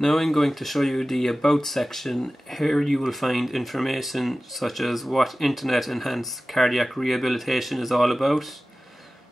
Now I'm going to show you the About section. Here you will find information such as what Internet Enhanced Cardiac Rehabilitation is all about.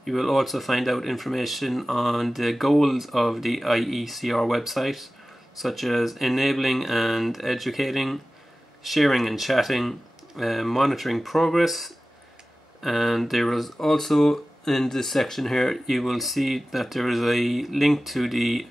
You will also find out information on the goals of the IECR website, such as enabling and educating, sharing and chatting, uh, monitoring progress, and there is also in this section here you will see that there is a link to the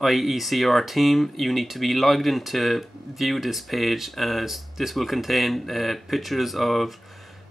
IECR team, you need to be logged in to view this page as this will contain uh, pictures of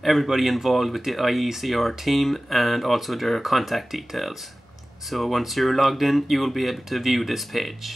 everybody involved with the IECR team and also their contact details. So once you're logged in, you will be able to view this page.